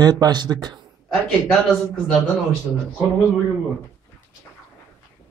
Evet başladık. Erkekler nasıl kızlardan hoşlanır? Konumuz bugün bu.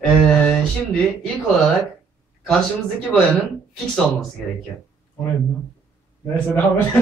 Ee, şimdi ilk olarak karşımızdaki bayanın fix olması gerekiyor. O neydi lan? Neyse devam et.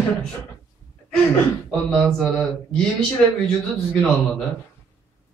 Ondan sonra giyinişi ve vücudu düzgün olmalı.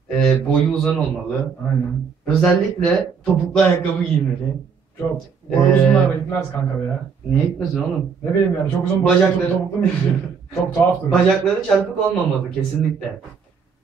Ee, boyu uzun olmalı. Aynen. Özellikle topuklu ayakkabı giymeli. Çok. Ee, Boy uzunlar da gitmez kanka be ya. Niye gitmesin oğlum? Ne bileyim yani çok uzun Bacakları- Bacakları. topuklu mu gidiyor? Çok tuhaf duruyor. Bacakları çarpık olmamalı kesinlikle.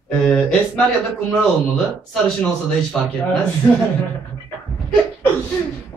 Ee, esmer ya da kumral olmalı. Sarışın olsa da hiç fark etmez.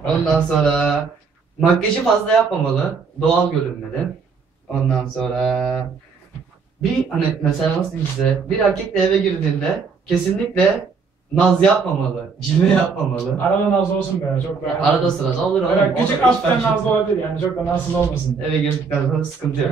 Ondan sonra makyajı fazla yapmamalı. Doğal görünmeli. Ondan sonra bir hani mesela nasıl diyeyim size bir erkekle eve girdiğinde kesinlikle naz yapmamalı. Cilve yapmamalı. Arada nazlı olsun be çok da. Ya arada sırada olur ama. Böyle küçük hafiften nazlı olabilir yani çok da nazsız olmasın. Eve girdikten sonra sıkıntı yok.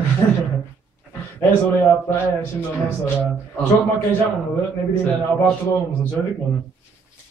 en oraya atla en şimdi ondan sonra. Anladım. çok makyaj yapmamalı. Ne bileyim yani abartılı olmasın. Söyledik mi onu?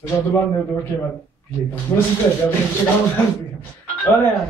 Dur dur ben de dur bakayım ben. Bir şey kalmadı. Burası direkt ya. benim Bir şey kalmadı. Öyle yani.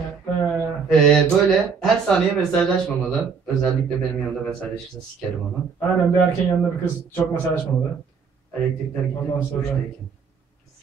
Ee, Ee, böyle her saniye mesajlaşmamalı. Özellikle benim yanımda mesajlaşırsa sikerim onu. aynen bir erkeğin yanında bir kız çok mesajlaşmalı. Elektrikler gitti. Ondan sonra- duştayken.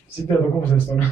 Siktir dokunma sonra.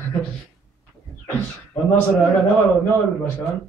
Ondan sonra aga ne var oğlum? Ne olabilir başka lan?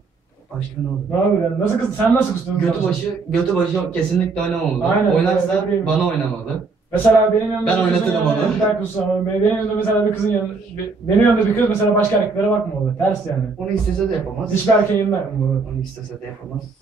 Başka ne olur? Ne olabilir yani? Nasıl kız? Sen nasıl kustun? Götü başı, götü başı kesinlikle oynamamalı. Aynen, Oynarsa bileyim. bana oynamalı. Mesela benim yanımda Ben bir kızın oynatırım yanında- onu. Bir dakika sus ama benim yanımda mesela bir kızın yanında benim yanımda bir kız mesela başka erkeklere bakmamalı. Ters yani. Onu istese de yapamaz. Hiçbir erkeğin yanında bakmamalı. Onu istese de yapamaz.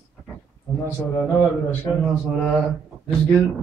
Ondan sonra ne olabilir başka? Ondan sonra düzgün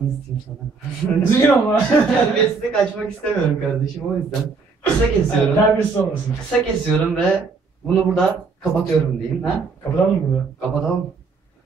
nasıl diyeyim sana? Düzgün olma. Terbiyesizlik açmak istemiyorum kardeşim o yüzden. Kısa kesiyorum. Terbiyesiz olmasın. Kısa kesiyorum ve bunu burada kapatıyorum diyeyim. Ha? Kapatalım mı burada? Kapatalım.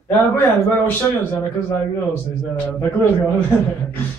Yani bu yani böyle hoşlanıyoruz yani kızlar güzel olsun işte yani. takılıyoruz yani.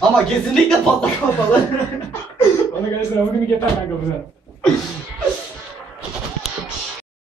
Ama kesinlikle patlak kapalı. Onu göstereyim bugün yeter kanka bize.